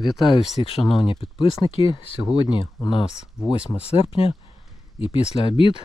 Вітаю всіх, шановні підписники. Сьогодні у нас 8 серпня і після обід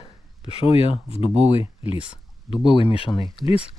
пішов я в дубовий ліс. Дубовий мішаний ліс.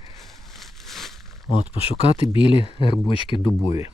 От, пошукати білі грибочки дубові.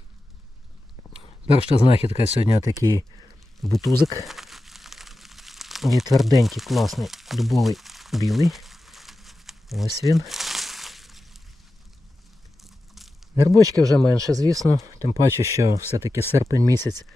Перша знахідка сьогодні такий бутузик. І тверденький, класний дубовий білий. Ось він. Грибочки вже менше, звісно, тим паче, що все-таки серпень місяць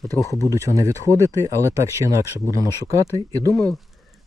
потроху будуть вони відходити, але так чи інакше будемо шукати і думаю,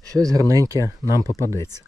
щось гарненьке нам попадеться.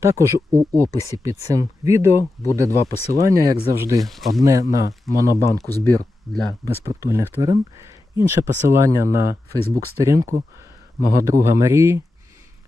Також у описі під цим відео буде два посилання, як завжди. Одне на монобанку збір для безпритульних тварин, інше посилання на Фейсбук-сторінку мого друга Марії,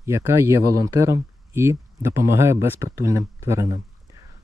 яка є волонтером і допомагає безпритульним тваринам.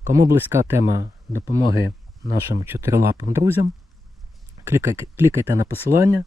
Кому близька тема допомоги нашим чотирилапим друзям, клікайте, клікайте на посилання.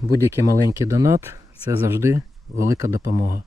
Будь-який маленький донат це завжди велика допомога.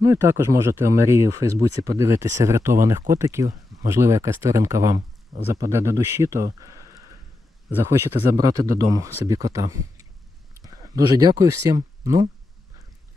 Ну і також можете у Марії у Фейсбуці подивитися врятованих котиків. Можливо, якась тваринка вам западе до душі, то захочете забрати додому собі кота. Дуже дякую всім. Ну,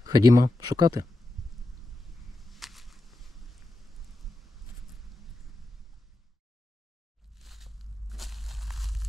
ходімо шукати.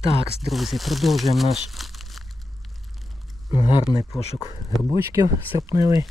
Так, друзі, продовжуємо наш гарний пошук грибочків серпневий.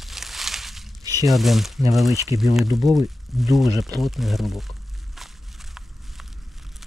Ще один невеличкий білий дубовий, дуже плотний грибок.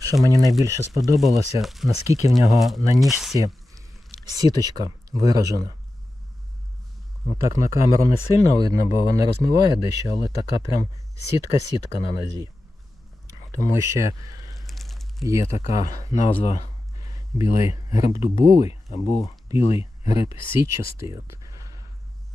Що мені найбільше сподобалося, наскільки в нього на ніжці сіточка виражена. Ну так на камеру не сильно видно, бо вона розмиває дещо, але така прям сітка-сітка на нозі. Тому ще є така назва білий гриб дубовий або білий гриб сітчастий. От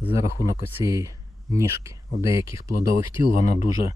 За рахунок цієї ніжки у деяких плодових тіл вона дуже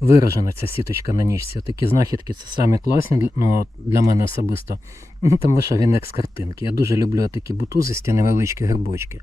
виражена, ця сіточка на ніжці. Такі знахідки це самі класні ну, для мене особисто. Ну, Тому що він як з картинки. Я дуже люблю такі бутузисті невеличкі грибочки.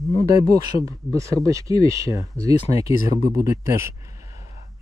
Ну, дай Бог, щоб без грибачків іще, звісно, якісь гриби будуть теж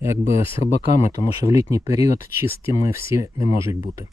якби з рибаками, тому що в літній період чистими всі не можуть бути.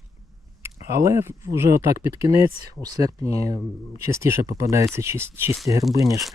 Але вже отак під кінець, у серпні, частіше попадаються чисті гриби, ніж,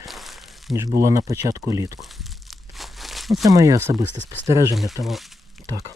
ніж було на початку літку. Ну, це моє особисте спостереження, тому так.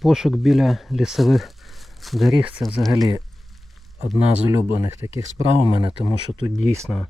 Пошук біля лісових доріг це взагалі одна з улюблених таких справ у мене, тому що тут дійсно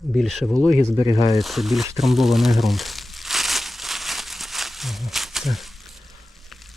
більше вологі зберігається, більш трамбований ґрунт. Це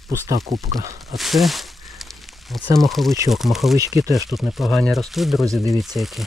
пуста кубка. А це, оце маховичок. Маховички теж тут непогані ростуть, друзі, дивіться які.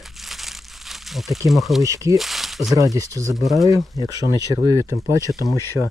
Отакі маховички з радістю забираю, якщо не червиві, тим паче, тому що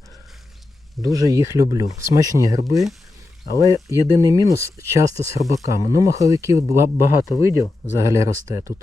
дуже їх люблю. Смачні гриби, але єдиний мінус часто з грибаками. Ну, маховиків багато видів взагалі росте. Тут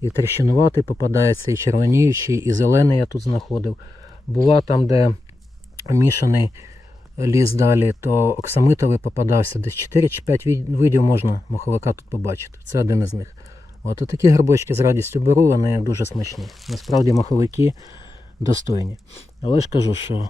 і тріщинуватий попадається, і червоніючий, і зелений я тут знаходив. Бува там, де мішаний ліс далі, то оксамитовий попадався. Десь 4 чи 5 від- видів можна маховика тут побачити. Це один із них. От такі грибочки з радістю беру, вони дуже смачні. Насправді маховики достойні. Але ж кажу, що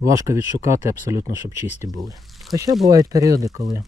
важко відшукати абсолютно, щоб чисті були. Хоча бувають періоди, коли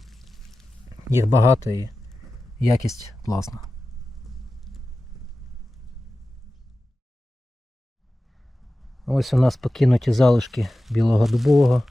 їх багато і якість класна. Ось у нас покинуті залишки білого дубового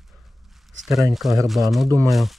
старенького гриба. Ну, думаю,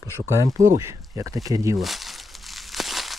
пошукаємо поруч, як таке діло.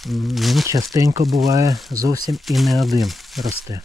Він частенько буває зовсім і не один росте.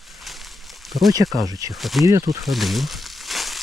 Коротше кажучи, ходив я тут ходив.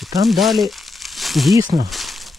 І там далі дійсно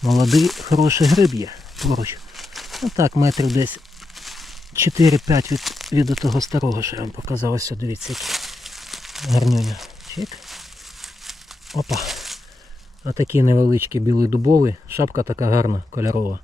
молодий хороший гриб є поруч. Ну так, метрів десь 4-5 від, від того старого, що я вам показав. Ось дивіться, гарнюня. Чик. Опа. А такий невеличкий білий дубовий. Шапка така гарна, кольорова.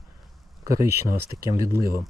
Коричнева з таким відливом.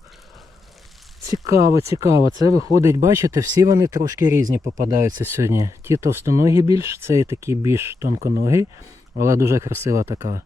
Цікаво, цікаво. Це виходить, бачите, всі вони трошки різні попадаються сьогодні. Ті товстоногі більш, цей такий більш тонконогий, але дуже красива така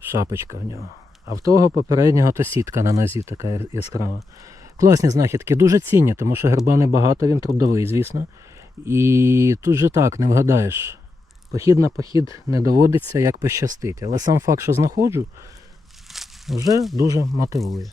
шапочка в нього. А в того попереднього то сітка на нозі така яскрава. Класні знахідки, дуже цінні, тому що гриба небагато, він трудовий, звісно. І тут же так, не вгадаєш. Похід на похід не доводиться як пощастить. Але сам факт, що знаходжу, вже дуже мотивує.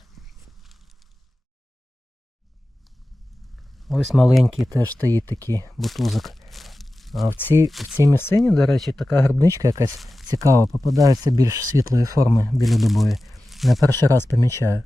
Ось маленький теж стоїть такий бутузок. А в цій, в цій місцині, до речі, така грибничка якась цікава, попадається більш світлої форми біля білодубові. Не перший раз помічаю.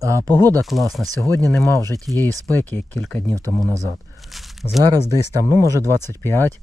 А погода класна. Сьогодні нема вже тієї спеки, як кілька днів тому назад. Зараз десь там, ну може 25.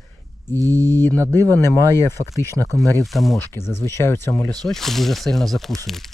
І на диво немає фактично комарів та мошки. Зазвичай у цьому лісочку дуже сильно закусують.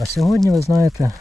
А сьогодні, ви знаєте,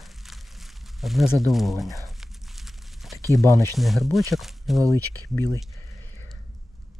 одне задоволення. Такий баночний грибочок невеличкий, білий.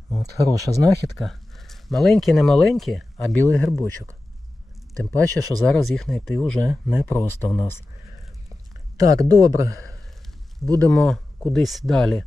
От, хороша знахідка. Маленький, не маленький, а білий грибочок. Тим паче, що зараз їх знайти вже непросто в нас. Так, добре. Будемо кудись далі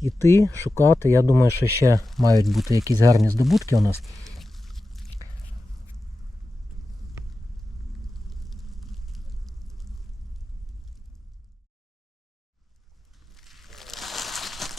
іти, шукати. Я думаю, що ще мають бути якісь гарні здобутки у нас.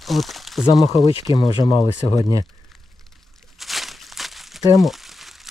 От за маховички ми вже мали сьогодні тему.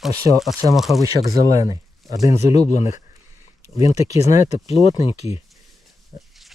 Ось, о, а це маховичок зелений. Один з улюблених. Він такий, знаєте, плотненький,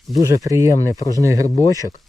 дуже приємний пружний грибочок.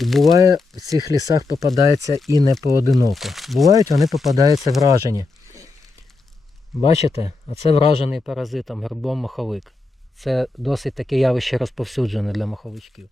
І буває в цих лісах попадається і не поодиноко. Бувають вони попадаються вражені. Бачите? Оце вражений паразитом грибом маховик. Це досить таке явище розповсюджене для маховичків.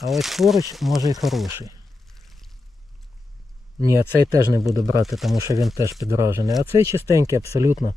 А ось поруч може і хороший. Ні, цей теж не буду брати, тому що він теж підражений. А цей чистенький абсолютно.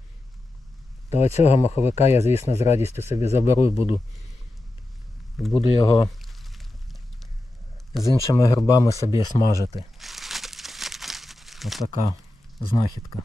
То цього маховика я, звісно, з радістю собі заберу і буду, буду його з іншими грибами собі смажити. Ось така знахідка.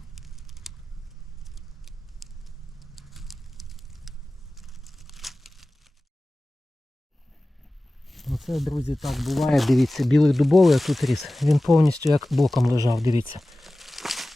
Оце, друзі, так буває, дивіться, білий дубовий а тут ріс. Він повністю як боком лежав, дивіться.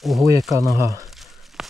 Ого, яка нога.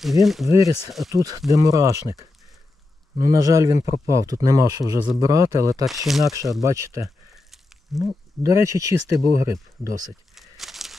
І він виріс тут, де мурашник. Ну, на жаль, він пропав. Тут нема що вже забирати, але так чи інакше, от бачите. Ну, до речі, чистий був гриб досить.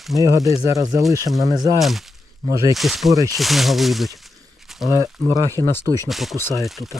Ми його десь зараз залишимо, нанизаємо. Може якісь спори ще з нього вийдуть. Але мурахи нас точно покусають тут.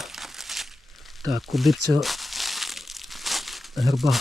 Так, куди б цього герба.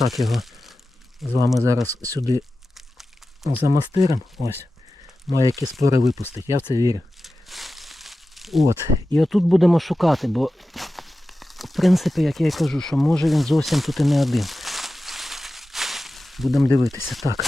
А його з вами зараз сюди замастирим. Ось. Має які спори випустить. Я в це вірю. От. І отут будемо шукати, бо в принципі, як я і кажу, що може він зовсім тут і не один. Будемо дивитися. Так.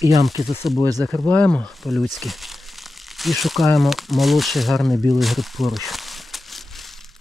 Ямки за собою закриваємо по-людськи. І шукаємо молодший гарний білий гриб поруч.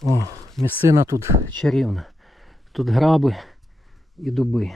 О, місцина тут чарівна. Тут граби і дуби.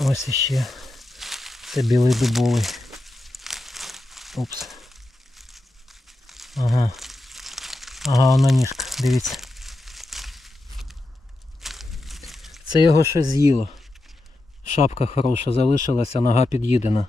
Ось іще. Це білий дубовий. Упс. Ага. Ага, воно ніжка, дивіться. Це його щось з'їло. Шапка хороша залишилася, нога під'їдена.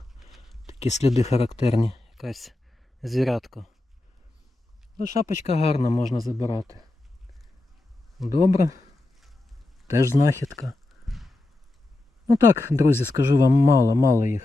Такі сліди характерні. Якась звірятка. Ну, шапочка гарна, можна забирати. Добре. Теж знахідка. Ну так, друзі, скажу вам, мало, мало їх.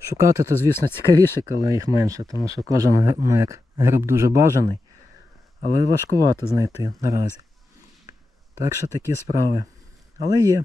Шукати то, звісно, цікавіше, коли їх менше, тому що кожен ну, як гриб дуже бажаний. Але важкувато знайти наразі. Так що такі справи. Але є.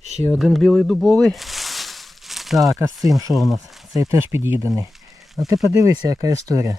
Ще один білий дубовий. Так, а з цим що в нас? Цей теж під'їдений. Ну ти подивися, яка історія.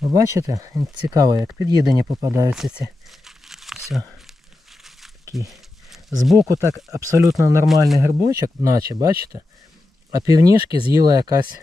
Ви бачите? Цікаво, як під'їдені попадаються ці. Все. Такий. Збоку так абсолютно нормальний грибочок, наче, бачите? А півніжки з'їла якась.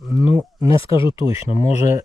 Ну, не скажу точно. Може,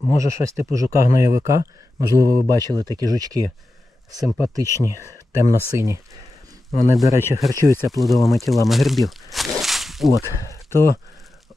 може щось типу жука гноєвика. Можливо, ви бачили такі жучки симпатичні, темно-сині. Вони, до речі, харчуються плодовими тілами грибів. От, то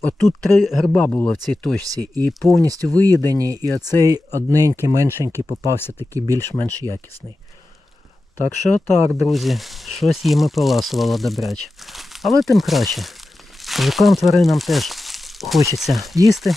отут три гриба було в цій точці, і повністю виїдені, і оцей одненький, меншенький попався такий більш-менш якісний. Так що так, друзі, щось їм і поласувало добряче. Але тим краще. Жукам тваринам теж хочеться їсти.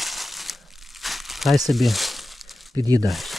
Хай собі під'їдають.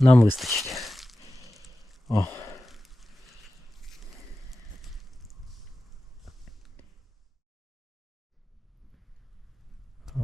Нам вистачить. О.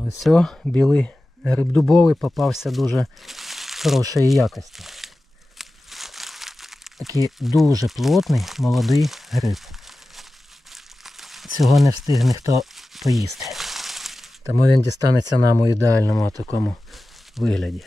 Ось білий гриб дубовий попався дуже хорошої якості. Такий дуже плотний молодий гриб. Цього не встиг ніхто поїсти. Тому він дістанеться нам у ідеальному такому вигляді.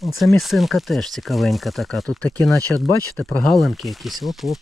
Оце місцинка теж цікавенька така. Тут такі, наче, от бачите, прогалинки якісь, оп-оп.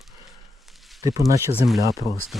Типу наче земля просто.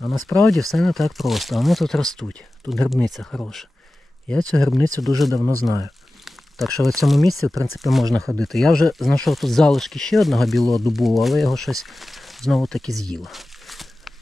А насправді все не так просто. Вони тут ростуть. Тут грибниця хороша. Я цю грибницю дуже давно знаю. Так що в цьому місці, в принципі, можна ходити. Я вже знайшов тут залишки ще одного білого дубового, але його щось знову таки з'їло.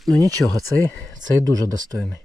Ну нічого, цей, цей дуже достойний.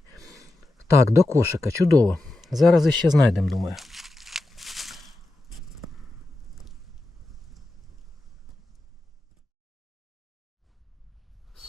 Так, до кошика, чудово. Зараз іще знайдемо, думаю.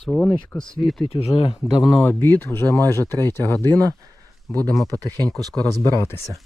Сонечко світить, уже давно обід, вже майже третя година. Будемо потихеньку скоро збиратися.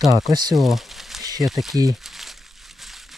Так, ось о, ще такий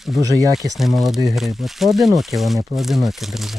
дуже якісний молодий гриб. От поодинокі вони, поодинокі, друзі.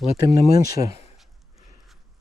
Але тим не менше,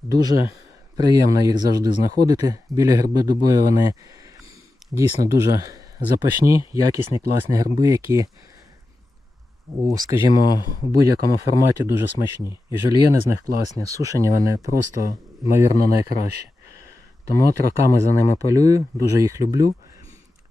дуже приємно їх завжди знаходити. Біля гриби дубові вони дійсно дуже запашні, якісні, класні гриби, які у, скажімо, у будь-якому форматі дуже смачні. І жульєни з них класні, сушені вони просто, ймовірно, найкращі. Тому от роками за ними полюю, дуже їх люблю.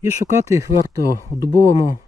І шукати їх варто у дубовому,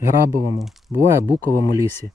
грабовому, буває буковому лісі.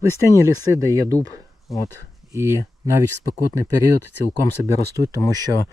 Листяні ліси, де є дуб. От, і навіть в спекотний період цілком собі ростуть, тому що,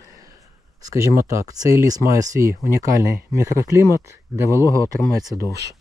скажімо так, цей ліс має свій унікальний мікроклімат, де волога отримується довше.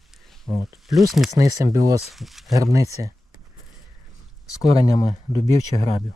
От. Плюс міцний симбіоз грибниці з коренями дубів чи грабів.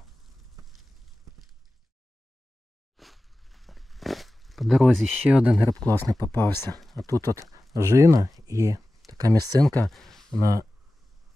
По дорозі ще один гриб класний попався. А тут от жина і така місцинка, вона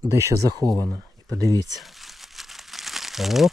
дещо захована. І подивіться. Оп.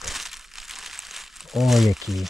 О, який.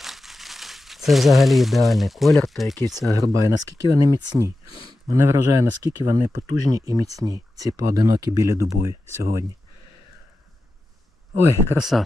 Це взагалі ідеальний колір, то який це гриба. Наскільки вони міцні. Мене вражає, наскільки вони потужні і міцні, ці поодинокі білі дубові сьогодні. Ой, краса.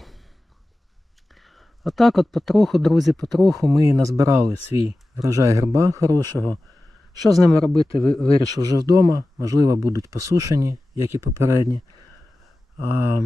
Отак от потроху, друзі, потроху ми назбирали свій врожай гриба хорошого. Що з ними робити, ви- вирішив вже вдома. Можливо, будуть посушені, як і попередні. А,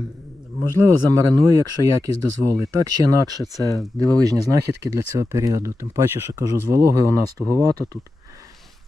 можливо, замариную, якщо якість дозволить. Так чи інакше, це дивовижні знахідки для цього періоду. Тим паче, що кажу, з вологою у нас туговато тут.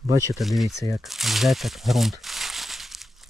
Бачите, дивіться, як взяти ґрунт.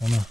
Воно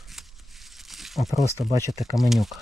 просто, бачите, каменюка.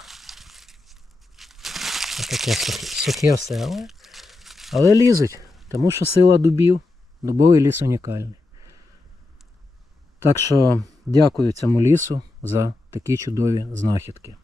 Таке сухе все, але, але лізуть, тому що сила дубів, дубовий ліс унікальний. Так що дякую цьому лісу за такі чудові знахідки.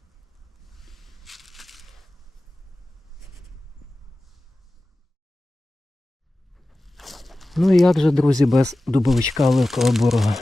Ну і як же, друзі, без дубовичка оливкового борога.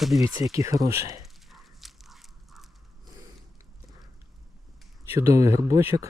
Подивіться, який хороший. Чудовий грибочок.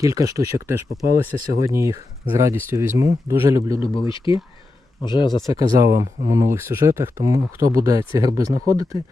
Кілька штучок теж попалося сьогодні, їх з радістю візьму. Дуже люблю дубовички. Вже за це казав вам у минулих сюжетах, тому хто буде ці гриби знаходити,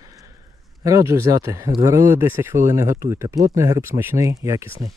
раджу взяти. Варили 10 хвилин готуйте. Плотний гриб, смачний, якісний.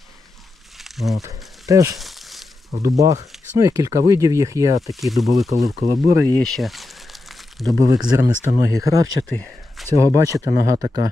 От. Теж в дубах. Існує кілька видів їх є, такий дубовик оливково бурий, є ще дубовик зернистоногий крапчатий. Цього бачите, нога така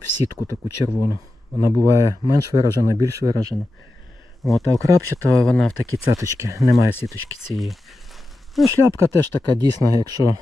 в сітку таку червону. Вона буває менш виражена, більш виражена. От, а у крапчатого вона в такій цяточці, немає сіточки цієї. Ну, шляпка теж така дійсно, якщо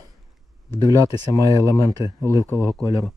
вдивлятися, має елементи оливкового кольору.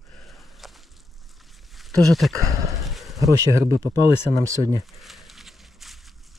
Тож так, хороші гриби попалися нам сьогодні.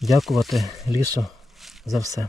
Дякувати лісу за все.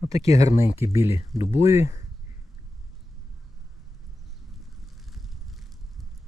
Отакі гарненькі білі дубові.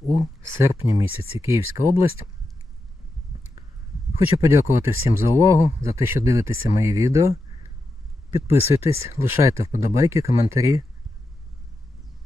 У серпні місяці Київська область. Хочу подякувати всім за увагу, за те, що дивитеся мої відео. Підписуйтесь, лишайте вподобайки, коментарі.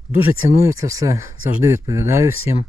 Дуже ціную це все, завжди відповідаю всім.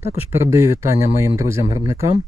Також передаю вітання моїм друзям-грибникам.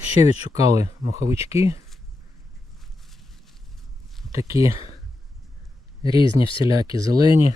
Ще відшукали моховички. Такі різні всілякі зелені,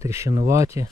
тріщинуваті.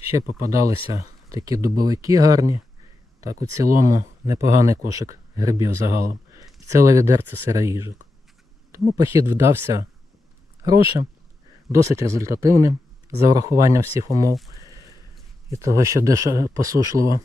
Ще попадалися такі дубовики гарні. Так, у цілому непоганий кошик грибів загалом. Ціле відерце сироїжок. Тому похід вдався хорошим, досить результативним за врахуванням всіх умов і того, що дещо посушливо.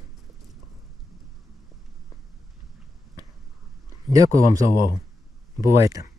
Дякую вам за увагу. Бувайте!